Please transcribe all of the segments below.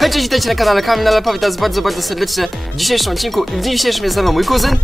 Hej, cześć, witajcie na kanale Kamil Nalepa, witam was bardzo, bardzo serdecznie w dzisiejszym odcinku i w dniu dzisiejszym jest ze mną mój kuzyn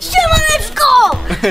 Siemaneczko!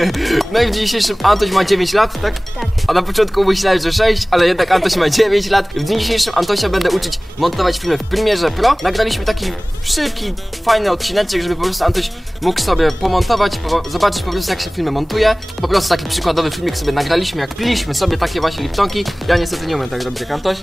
No i w dniu dzisiejszym Antoś ma 9 lat, tak? Tak. A na początku myślałem, że 6, ale jednak Antoś ma 9 lat. W dniu dzisiejszym Antosia będę uczyć montować filmy w Premierze Pro. Nagraliśmy taki szybki, fajny odcineczek, żeby po prostu Antoś mógł sobie pomontować, po, zobaczyć po prostu jak się filmy montuje. Po prostu taki przykładowy filmik sobie nagraliśmy, jak piliśmy sobie takie właśnie liptonki. Ja niestety nie umiem tak robić jak Antoś.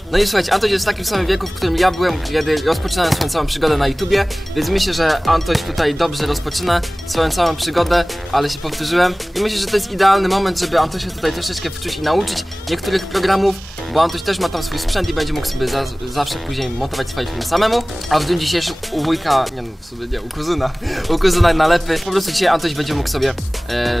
No i słuchajcie, Antoś jest w takim samym wieku, w którym ja byłem, kiedy rozpoczynałem swoją całą przygodę na YouTubie, więc myślę, że Antoś tutaj dobrze rozpoczyna swoją całą przygodę, ale się powtórzyłem. I myślę, że to jest idealny moment, żeby Antosia tutaj troszeczkę wczuć i nauczyć niektórych programów, bo Antoś też ma tam swój sprzęt i będzie mógł sobie za, zawsze później montować swoje filmy samemu, a w dniu dzisiejszym u wujka, nie no, w sumie nie, u kuzyna, u kuzyna nalepy, po prostu dzisiaj Antoś będzie mógł sobie e,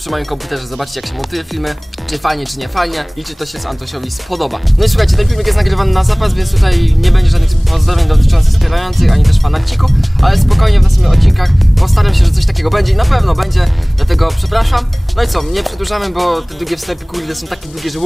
przy moim komputerze zobaczyć jak się montuje filmy, czy fajnie, czy nie fajnie i czy to się z Antosiowi spodoba. No i słuchajcie, ten filmik jest nagrywany na zapas, więc tutaj nie będzie żadnych pozdrowień dotyczących wspierających, ani też fanacików, ale spokojnie w następnych odcinkach postaram się, że coś takiego będzie i na pewno będzie, dlatego przepraszam. No i co, nie przedłużamy, bo te długie wstępy kurde są takie długie, że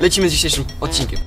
lecimy z dzisiejszym odcinkiem.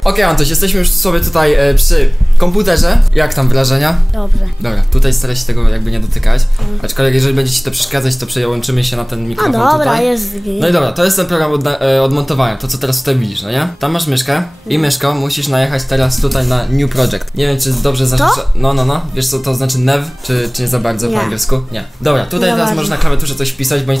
Okej Antoś, jesteśmy już sobie tutaj e, przy komputerze. Jak tam wrażenia? Dobrze. Dobra, tutaj staraj się tego jakby nie dotykać. Aczkolwiek jeżeli będzie ci to przeszkadzać, to przełączymy się na ten A mikrofon dobra, tutaj. jest No i dobra, to jest ten program od, e, od montowania, to co teraz tutaj widzisz, no nie? Tam masz myszkę i myszką musisz najechać teraz tutaj na New Project. Nie wiem, czy dobrze znaczy. No, no, no. Wiesz co to znaczy nev, czy, czy nie za bardzo po Nie. angielsku? Nie. Dobra, tutaj Nie teraz bardzo. możesz na klawiaturze coś wpisać, bądź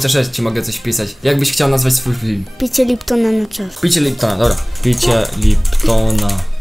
też ja ci mogę coś wpisać. Jak byś chciał nazwać swój film? Picie Liptona na czas. Picie Liptona, dobra. Picie Liptona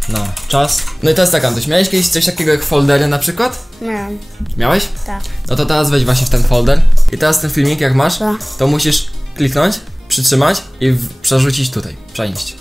na czas. No i teraz tak, Antoś, miałeś kiedyś coś takiego jak foldery na przykład? Miałem. Miałeś? Tak. No to teraz wejdź właśnie w ten folder i teraz ten filmik jak masz, Tak. to musisz kliknąć, przytrzymać i w- przerzucić tutaj, przenieść.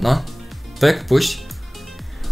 No, pyk, puść.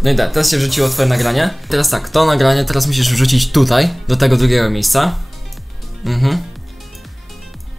No i tak, teraz się wrzuciło twoje nagranie. Teraz tak, to nagranie teraz musisz wrzucić tutaj, do tego drugiego miejsca. Mhm.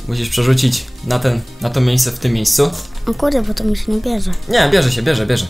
Musisz przerzucić na ten, na to miejsce w tym miejscu. O kurde, bo to mi się nie bierze. Nie, bierze się, bierze, bierze.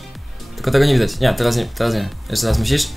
Tylko tego nie widać. Nie, teraz nie, teraz nie. Jeszcze raz musisz.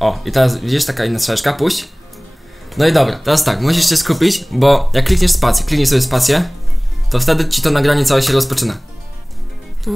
O, i teraz widzisz taka inna strzałeczka, puść. No i dobra, teraz tak, musisz się skupić, bo jak klikniesz spację, kliknij sobie spację, to wtedy ci to nagranie całe się rozpoczyna.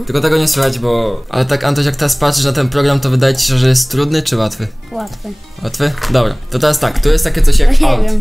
Tylko tego nie słychać, bo... Ale tak, Antoś, jak teraz patrzysz na ten program, to wydaje ci się, że jest trudny czy łatwy? Łatwy. Łatwy? Dobra, to teraz tak, tu jest takie coś jak Nie alt. wiem.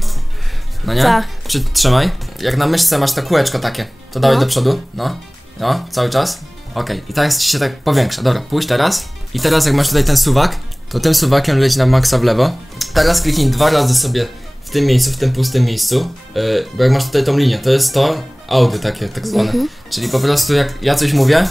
No nie? Tak. Przytrzymaj. Jak na myszce masz to kółeczko takie, to dawaj No. do przodu. No, no, cały czas. Okej, i teraz ci się tak powiększa. Dobra, pójdź teraz. I teraz jak masz tutaj ten suwak, to tym suwakiem leci na maksa w lewo. Teraz kliknij dwa razy sobie w tym miejscu, w tym pustym miejscu. Yy, bo jak masz tutaj tą linię, to jest to audio takie tak zwane. Czyli po prostu jak ja coś mówię,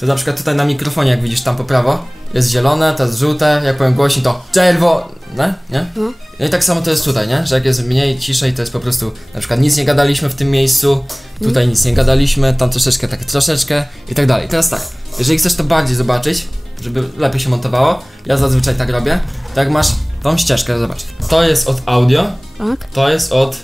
to na przykład tutaj na mikrofonie, jak widzisz tam po prawo, jest zielone, to jest żółte, jak powiem głośniej to czerwone, nie? No. No i tak samo to jest tutaj, nie? Że jak jest mniej, ciszej, to jest po prostu na przykład nic nie gadaliśmy w tym miejscu, tutaj nic nie gadaliśmy, tam troszeczkę, tak troszeczkę i tak dalej. Teraz tak, jeżeli chcesz to bardziej zobaczyć, żeby lepiej się montowało, ja zazwyczaj tak robię, to jak masz tą ścieżkę, zobacz, to jest od audio, Tak? to jest od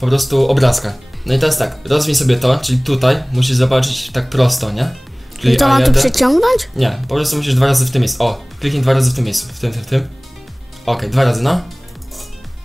po prostu obrazka. No i teraz tak, rozwiń sobie to, czyli tutaj musisz zobaczyć tak prosto, nie? I to mam tu A1. przeciągnąć? Nie, po prostu musisz dwa razy w tym miejscu. O, kliknij dwa razy w tym miejscu. W tym, w tym, w tym. Okej, dwa razy, no.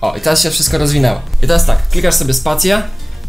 O, i teraz się wszystko rozwinęło. I teraz tak, klikasz sobie spację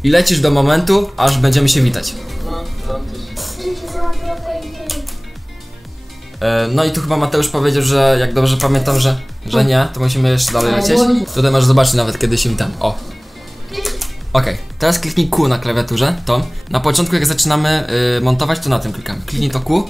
i lecisz do momentu, aż będziemy się witać. E, No i tu chyba Mateusz powiedział, że jak dobrze pamiętam, że, że nie, to musimy jeszcze dalej lecieć. Tutaj możesz zobaczyć nawet kiedy się witam. O. Okej, teraz kliknij Q na klawiaturze, to. Na początku jak zaczynamy y, montować, to na tym klikamy. Kliknij to Q.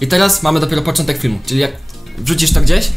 I teraz mamy dopiero początek filmu, czyli jak wrzucisz to gdzieś,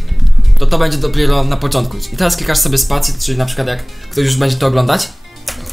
to to będzie dopiero na początku. I teraz klikasz sobie spację, czyli na przykład jak ktoś już będzie to oglądać.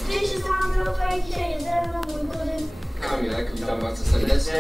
Cześć, jestem i dzisiaj jest ze mną mój kuzyn. Kamilek, witam bardzo serdecznie.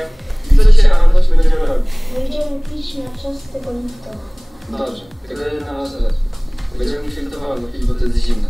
Co dzisiaj będziemy robić? Będziemy pić na czas tego liptona. Dobrze, tylko jedna ważna rzecz. Będziemy filtrowały go pić, bo to jest zimne.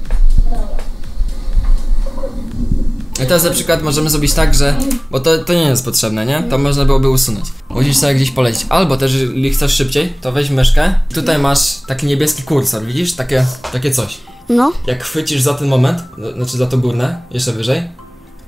I teraz na przykład możemy zrobić tak, że. Bo to, to nie jest potrzebne, nie? To można byłoby usunąć. Musisz sobie gdzieś polecieć. Albo też, jeżeli chcesz szybciej, to weź myszkę. Tutaj masz taki niebieski kursor, widzisz? Takie, takie coś. No. Jak chwycisz za ten moment, no- znaczy za to górne, jeszcze wyżej.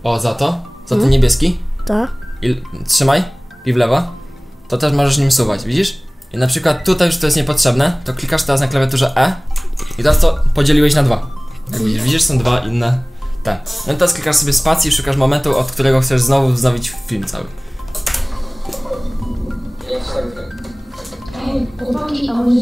O, za to, za ten niebieski. Tak. I trzymaj i w lewo. To też możesz nim suwać, widzisz? I na przykład tutaj już to jest niepotrzebne, to klikasz teraz na klawiaturze E i teraz to podzieliłeś na dwa. Jak widzisz, widzisz są dwa inne te. No i teraz klikasz sobie spacji i szukasz momentu, od którego chcesz znowu wznowić film cały. Tak chłopaki, a może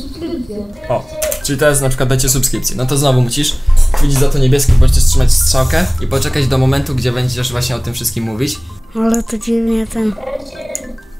subskrypcję? O, czyli teraz na przykład dajcie subskrypcję. No to znowu musisz chwycić za to niebieskie, bądź trzymać strzałkę i poczekać do momentu, gdzie będziesz właśnie o tym wszystkim mówić. Ale to dziwnie ten.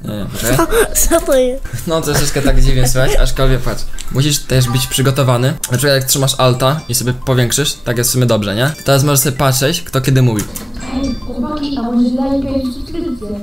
Nie, nie, poczekaj. Co to jest? No troszeczkę tak dziwnie słychać, aczkolwiek patrz. Musisz też być przygotowany. Na przykład jak trzymasz alta i sobie powiększysz, tak jest w sumie dobrze, nie? Teraz możesz sobie patrzeć, kto kiedy mówi. Ej, chłopaki, a może lepiej subskrypcję?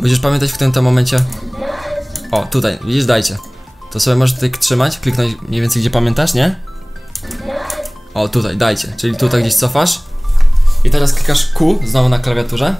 Musisz pamiętać w którym to momencie. O, tutaj, widzisz, dajcie. To sobie możesz tutaj trzymać, kliknąć mniej więcej gdzie pamiętasz, nie? O, tutaj, dajcie. Czyli tutaj gdzieś cofasz. I teraz klikasz Q znowu na klawiaturze.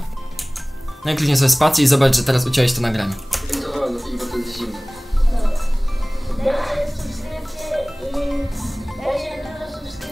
No i kliknij sobie spację i zobacz, że teraz uciąłeś to nagranie.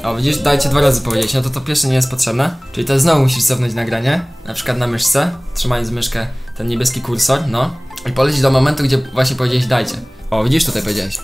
O, widzisz, dajcie dwa razy powiedzieć, no to to pierwsze nie jest potrzebne. Czyli to znowu musisz cofnąć nagranie, na przykład na myszce, trzymając myszkę, ten niebieski kursor, no. I polecić do momentu, gdzie właśnie powiedziałeś dajcie. O, widzisz, tutaj powiedziałeś.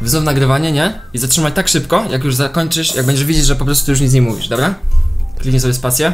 Wzów nagrywanie, nie? I zatrzymać tak szybko, jak już zakończysz, jak będziesz widzieć, że po prostu już nic nie mówisz, dobra? Kliknij sobie spację.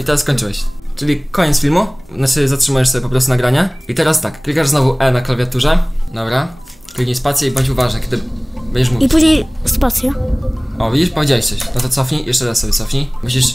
I teraz skończyłeś. Czyli koniec filmu, znaczy zatrzymujesz sobie po prostu nagranie. I teraz tak, klikasz znowu E na klawiaturze. Dobra. Kliknij spację i bądź uważny, kiedy będziesz I mówić. później spacja. O, widzisz, powiedziałeś coś. No to cofnij, jeszcze raz sobie cofnij. Musisz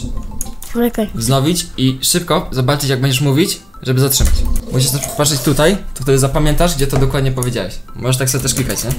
Czekaj. wznowić i szybko zobaczyć, jak będziesz mówić, żeby zatrzymać. Musisz też patrzeć tutaj, to wtedy zapamiętasz, gdzie to dokładnie powiedziałeś. Możesz tak sobie też klikać, nie?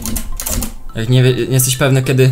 Jak nie, nie jesteś pewny, kiedy...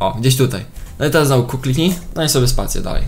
O, gdzieś tutaj. No i teraz znowu kliknij, no i sobie spację dalej.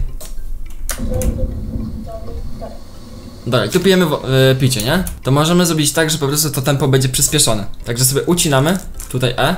Dalej, tu pijemy y, picie, nie? To możemy zrobić tak, że po prostu to tempo będzie przyspieszone. Także sobie ucinamy, tutaj E.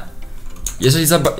Jeżeli zaba... Y,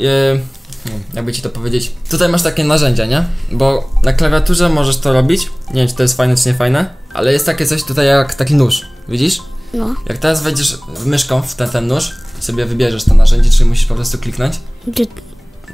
nie wiem, jakby ci to powiedzieć. Tutaj masz takie narzędzia, nie? Bo na klawiaturze możesz to robić. Nie wiem, czy to jest fajne, czy nie fajne. Ale jest takie coś tutaj jak taki nóż. Widzisz? No. Jak teraz wejdziesz myszką w ten, ten nóż sobie wybierzesz to narzędzie, czyli musisz po prostu kliknąć. Gdzie...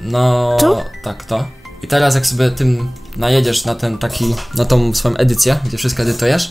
No, Tu? tak, to. I teraz jak sobie tym najedziesz na ten taki, na tą swoją edycję, gdzie wszystko edytujesz,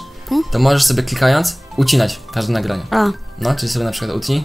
to możesz sobie klikając ucinać każde nagranie. A. No, czyli sobie na przykład utnij,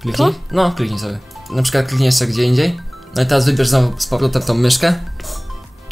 kliknij, no, kliknij sobie. Na przykład kliknij jeszcze gdzie indziej. No i teraz wybierz znowu z powrotem tą myszkę.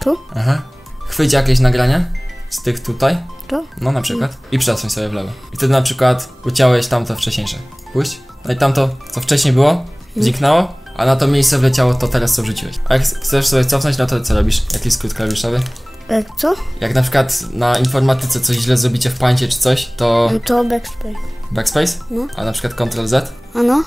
Tu? Aha. Chwyć jakieś nagrania z tych tutaj. Tu? No na przykład. I przesuń sobie w lewo. I wtedy na przykład uciąłeś tamto wcześniejsze. Puść. No i tamto, co wcześniej było, zniknęło, a na to miejsce wleciało to teraz, co wrzuciłeś. A jak chcesz sobie cofnąć, no to co robisz? Jaki skrót klawiszowy? Jak co? Jak na przykład na informatyce coś źle zrobicie w pańcie czy coś, to To backspace. backspace? No. A na przykład Ctrl Z? A no?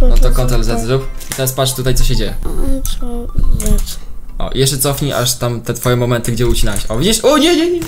No to Ctrl Z zrób. I teraz patrz tutaj, co się dzieje. Z. O, jeszcze cofnij aż tam te twoje momenty, gdzie ucinałeś. O, widzisz? O, nie, nie, nie.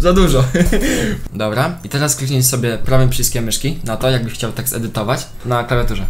Za dużo. Dobra, i teraz kliknij sobie prawym przyciskiem myszki na to, jakbyś chciał tak zedytować na klawiaturze.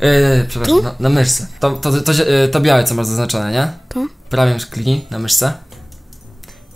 Yy, przepraszam, na, na myszce. To, to, to, to, yy, to białe, co masz zaznaczone, nie? To? Prawym kliknij na myszce.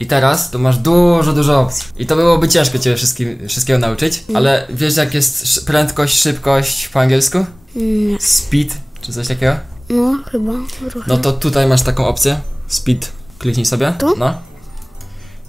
I teraz tu masz dużo, dużo opcji. I to byłoby ciężko cię wszystkim, wszystkiego nauczyć, ale wiesz jak jest sz- prędkość, szybkość po angielsku? Nie. Speed, czy coś takiego? No, chyba. Trochę. No to tutaj masz taką opcję. Speed. Kliknij sobie. Tu? No.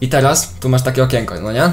I teraz tu masz takie okienko, no nie?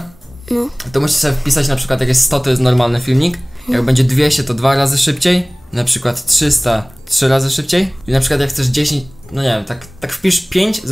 No. To musisz sobie wpisać na przykład jak jest 100 to jest normalny filmik. Jak będzie 200 to dwa razy szybciej. Na przykład 300 trzy razy szybciej. I na przykład jak chcesz 10, no nie wiem, tak, tak wpisz 500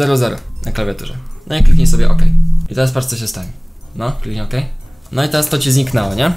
na klawiaturze. No i kliknij sobie OK. I teraz patrz co się stanie. No, kliknij OK. No i teraz to ci zniknęło, nie?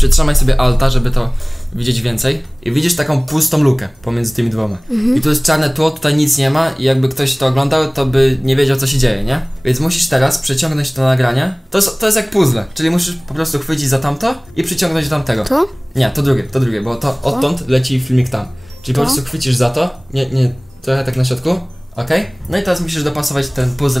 Przytrzymaj sobie alta, żeby to widzieć więcej. I widzisz taką pustą lukę pomiędzy tymi dwoma. I tu jest czarne tło, tutaj nic nie ma i jakby ktoś to oglądał, to by nie wiedział co się dzieje, nie? Więc musisz teraz przeciągnąć to nagranie. To jest, to jest jak puzzle, czyli musisz po prostu chwycić za tamto i przyciągnąć do tamtego. To? Nie, to drugie, to drugie, bo to odtąd leci filmik tam. Czyli po To? prostu chwycisz za to, nie, nie, trochę tak na środku, okej? No i teraz musisz dopasować ten puzzle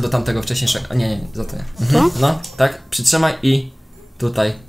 do tamtego wcześniejszego. A nie, nie, za to nie. Mhm. No, tak, przytrzymaj i tutaj.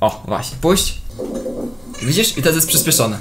O, właśnie, puść. Widzisz? I teraz jest przyspieszone.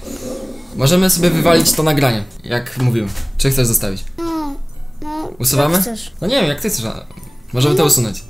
Możemy sobie wywalić to nagranie, jak mówiłem. Czy chcesz zostawić? No. No. Usuwamy? jak chcesz. No nie wiem, jak ty chcesz. a- Możemy to usunąć.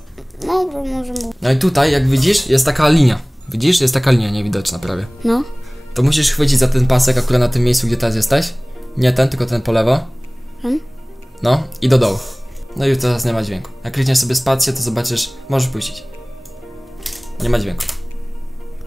No, bo możemy. No i tutaj, jak widzisz, jest taka linia. Widzisz? Jest taka linia niewidoczna prawie. No. To musisz chwycić za ten pasek akurat na tym miejscu, gdzie teraz jesteś. Nie ten, tylko ten po lewo. Ten? No i do dołu. No i teraz nie ma dźwięku. Jak klikniesz sobie spację, to zobaczysz, możesz puścić. Nie ma dźwięku.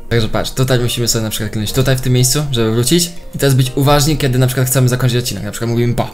Także patrz, tutaj musimy sobie na przykład kliknąć tutaj w tym miejscu, żeby wrócić. I teraz być uważni, kiedy na przykład chcemy zakończyć odcinek. Na przykład mówimy pa.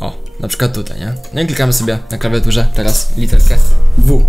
O, Na przykład tutaj, nie? No i klikamy sobie na klawiaturze teraz literkę W.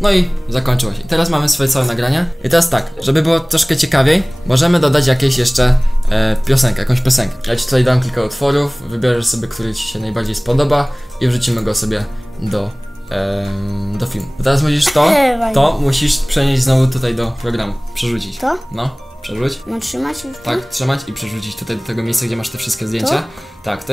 No i zakończyło się. I teraz mamy swoje całe nagranie. I teraz tak, żeby było troszkę ciekawiej, możemy dodać jakieś jeszcze e, piosenkę, jakąś piosenkę. Ja ci tutaj dam kilka utworów, wybierzesz sobie, który ci się najbardziej spodoba i wrzucimy go sobie do, em, do filmu. Teraz musisz to, to musisz przenieść znowu tutaj do programu. Przerzucić. To? No, przerzuć. Mam trzymać już Tak, trzymać i przerzucić tutaj do tego miejsca, gdzie masz te wszystkie zdjęcia. Tak, to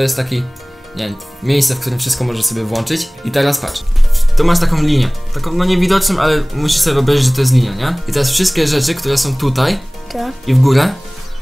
jest taki, nie wiem, miejsce, w którym wszystko możesz sobie włączyć. I teraz patrz. Tu masz taką linię. Taką, no niewidoczną, ale musisz sobie wyobrazić, że to jest linia, nie? I teraz wszystkie rzeczy, które są tutaj To? i w górę,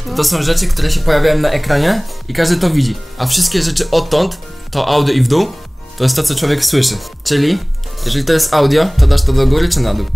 to, to są rzeczy, które się pojawiają na ekranie i każdy to widzi. A wszystkie rzeczy odtąd, to audio i w dół, to jest to, co człowiek słyszy. Czyli, jeżeli to jest audio, to dasz to do góry czy na dół?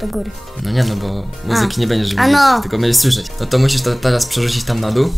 Do góry. No nie, no bo muzyki nie będziesz A widzieć, no. tylko będziesz słyszeć. No to musisz to teraz przerzucić tam na dół.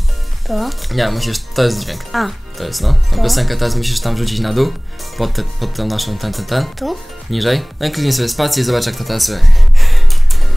To? Nie, musisz, to jest dźwięk. A, To jest, no. Tą To? piosenkę teraz musisz tam wrzucić na dół, pod, te, pod tą naszą ten, ten, ten, tu? niżej. No i kliknij sobie spację i zobacz jak to teraz słychać.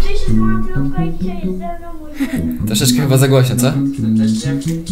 Cześć, jestem i dzisiaj jest ze mną. Troszeczkę chyba za głośno, co?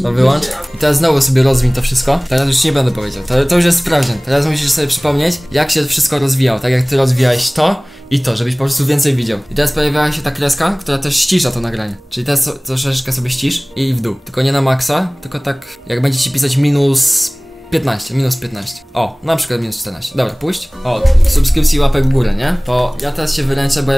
No wyłącz. I teraz znowu sobie rozwiń to wszystko. Teraz już nie będę powiedział. To, to już jest sprawdzian. Teraz musisz sobie przypomnieć, jak się wszystko rozwijało. Tak jak ty rozwijałeś to i to, żebyś po prostu więcej widział. I teraz pojawiała się ta kreska, która też ścisza to nagranie. Czyli teraz troszeczkę sobie ścisz i w dół. Tylko nie na maksa, tylko tak jak będzie ci pisać minus 15, minus 15. O, na przykład minus 14. Dobra, puść. O, subskrypcji łapek w górę, nie? To ja teraz się wyręczę, bo ja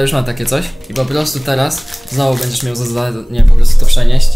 już mam takie coś. I po prostu teraz znowu będziesz miał za zadanie po prostu to przenieść.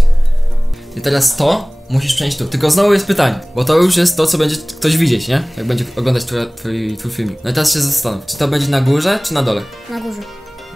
I teraz to musisz przenieść tu. Tylko znowu jest pytanie, bo to już jest to, co będzie ktoś widzieć, nie? Jak będzie oglądać twój, twój, twój filmik. No i teraz się zastanów, czy to będzie na górze, czy na dole? Na górze.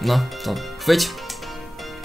No, to chwyć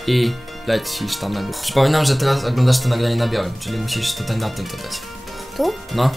i lecisz tam na górę. Przypominam, że teraz oglądasz to nagranie na białym, czyli musisz tutaj na tym to dać. Tu? No.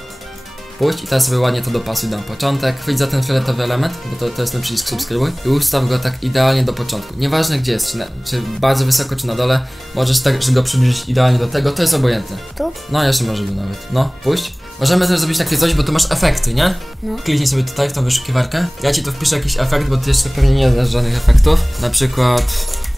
Puść i teraz sobie ładnie to dopasuj na początek. Chwyć za ten fioletowy element, bo to, to jest ten przycisk subskrybuj i ustaw go tak idealnie do początku. Nieważne gdzie jest, czy, na, czy bardzo wysoko, czy na dole. Możesz tak, go przybliżyć idealnie do tego, to jest obojętne. Tu? No, jeszcze może tu nawet. No, puść. Możemy też zrobić takie coś, bo tu masz efekty, nie? No. Kliknij sobie tutaj w tą wyszukiwarkę. Ja ci tu wpiszę jakiś efekt, bo ty jeszcze pewnie nie znasz żadnych efektów. Na przykład...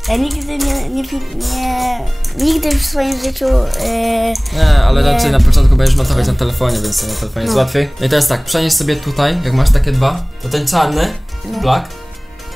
Ja nigdy nie, nie, nie nigdy w swoim życiu yy, Nie, ale Nie. raczej na początku będziesz montować na telefonie, więc na telefonie jest No. łatwiej. No i teraz tak, przenieś sobie tutaj, jak masz takie dwa, to ten czarny, No. black,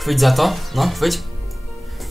chwyć za to, no, chwyć.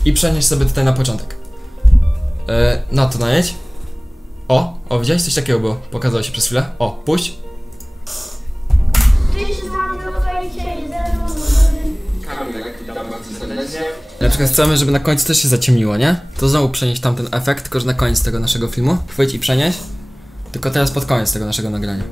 I przenieś sobie tutaj na początek. Yy, na to najedź. O, o, widziałeś? Coś takiego było, pokazało się przez chwilę. O, puść. Przykład chcemy, żeby na końcu też się zaciemniło, nie? To znowu przenieść tamten efekt, tylko że na koniec tego naszego filmu. Chwyć i przenieś. Tylko teraz pod koniec tego naszego nagrania.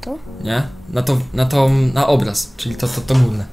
Tu? Nie? Na to, na to, na obraz, czyli to, to, to główne.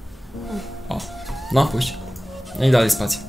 O. No, puść. No i dalej spację.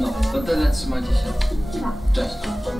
No, to tyle, trzymajcie się. Cześć.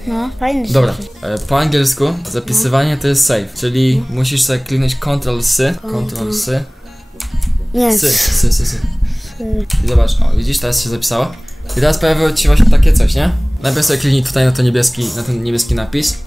no fajny Dobra, e, po angielsku zapisywanie to jest save, czyli musisz sobie kliknąć Ctrl sy, Ctrl sy, Nie, sy, sy, sy, sy. I zobacz, o widzisz, teraz się zapisało. I teraz pojawiło ci właśnie takie coś, nie? Najpierw sobie kliknij tutaj na, to niebieski, na ten niebieski napis.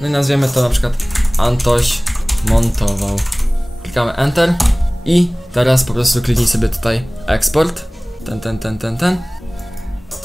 No i nazwiemy to na przykład Antoś montował. Klikamy Enter i teraz po prostu kliknij sobie tutaj Export. Ten, ten, ten, ten, ten.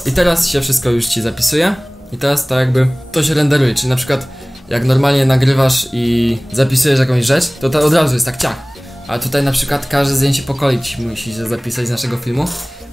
I teraz się wszystko już ci zapisuje. I teraz to jakby to się renderuje, czyli na przykład jak normalnie nagrywasz i zapisujesz jakąś rzecz, to to od razu jest tak ciach. A tutaj na przykład każde zdjęcie po kolei musi zapisać z naszego filmu,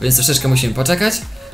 więc troszeczkę musimy poczekać,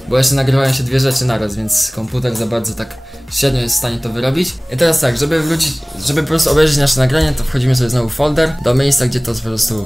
bo jeszcze nagrywają się dwie rzeczy naraz, więc komputer za bardzo tak średnio jest w stanie to wyrobić. I teraz tak, żeby wrócić, żeby po prostu obejrzeć nasze nagranie, to wchodzimy sobie znowu w folder, do miejsca, gdzie to po prostu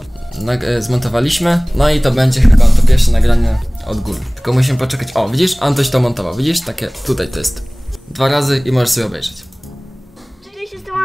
e, zmontowaliśmy, no i to będzie chyba to pierwsze nagranie od góry. Tylko musimy poczekać, o widzisz, Antoś to montował, widzisz, takie, tutaj to jest. Dwa razy i możesz sobie obejrzeć.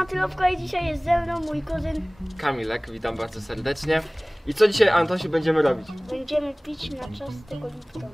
Antylopka i dzisiaj jest ze mną mój kuzyn. Kamilek, witam bardzo serdecznie. I co dzisiaj, Antosiu, będziemy robić? Będziemy pić na czas tego Liptona.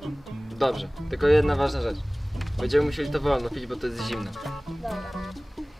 Dobrze, tylko jedna ważna rzecz. Będziemy musieli to wolno pić, bo to jest zimne. Dobra.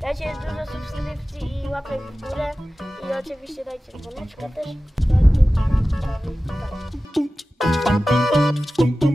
Dajcie dużo subskrypcji i łapek w górę. I oczywiście dajcie dzwoneczka też. Prawy.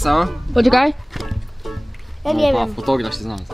Tak samo? Poczekaj. Ja nie wiem. Fotograf się znalazł.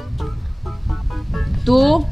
tu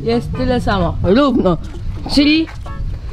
jest tyle samo. Równo. Czyli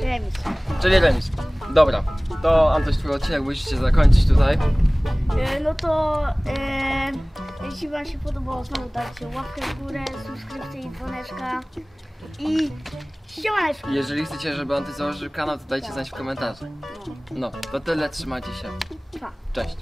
Remis. Czyli remis. Dobra, to Antoś twój odcinek musicie zakończyć tutaj. E, no to e, jeśli wam się podobało, znowu dajcie łapkę w górę, subskrypcję i dzwoneczka. I siemaneczko. Jeżeli chcecie, żeby Antoś założył kanał, to dajcie znać w komentarzach. No, to tyle, trzymajcie się. Cześć.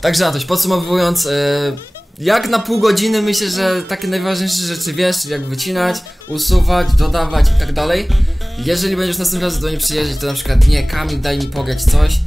Także Antoś, podsumowując, e, jak na pół godziny myślę, że takie najważniejsze rzeczy wiesz, jak wycinać, usuwać, dodawać i tak dalej. Jeżeli będziesz następnym razem do niej przyjeżdżać, to na przykład nie, Kamil daj mi pograć coś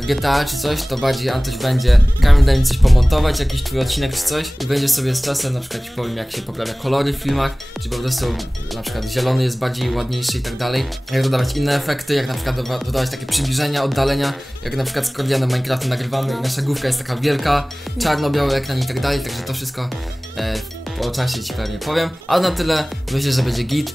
w GTA czy coś, to bardziej Antoś będzie, Kamil daj mi coś pomontować, jakiś twój odcinek czy coś i będziesz sobie z czasem na przykład ci powiem jak się poprawia kolory w filmach, czy po prostu na przykład zielony jest bardziej ładniejszy i tak dalej, jak dodawać inne efekty, jak na przykład dodawać takie przybliżenia, oddalenia, jak na przykład z Kordianem Minecraftu nagrywamy i nasza główka jest taka wielka, czarno-biały ekran i tak dalej, także to wszystko e, po czasie ci pewnie powiem. A na tyle myślę, że będzie git.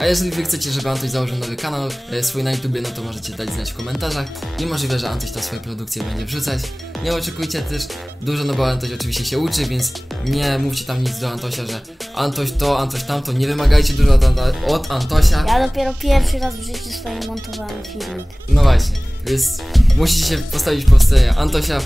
A jeżeli wy chcecie, żeby Antoś założył nowy kanał e, swój na YouTubie, no to możecie dać znać w komentarzach. I możliwe, że Antoś tam swoje produkcje będzie wrzucać. Nie oczekujcie też dużo, no bo Antoś oczywiście się uczy, więc nie mówcie tam nic do Antosia, że Antoś to, Antoś tamto. Nie wymagajcie dużo od, Anta- od Antosia. Ja dopiero pierwszy raz w życiu swoim montowałem filmik. No właśnie, więc musicie się postawić po stronie Antosia.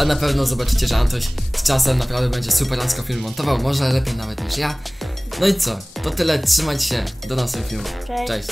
A na pewno zobaczycie, że Antoś z czasem naprawdę będzie super lancko film montował, może lepiej nawet niż ja. No i co? To tyle, trzymajcie się, do następnego filmu. Cześć. Cześć.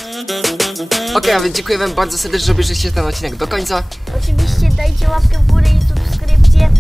Okej, a więc dziękuję wam bardzo serdecznie, że obejrzeliście ten odcinek do końca. Oczywiście dajcie łapkę w górę i subskrypcję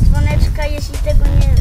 i dzwoneczka, jeśli tego nie,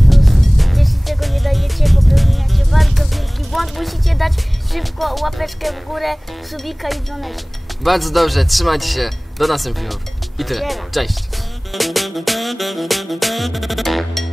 jeśli tego nie dajecie, popełniacie bardzo wielki błąd. Musicie dać szybko łapeczkę w górę, subika i dzwoneczek. Bardzo dobrze, trzymajcie się, do następnego filmu. I tyle, cześć. thank you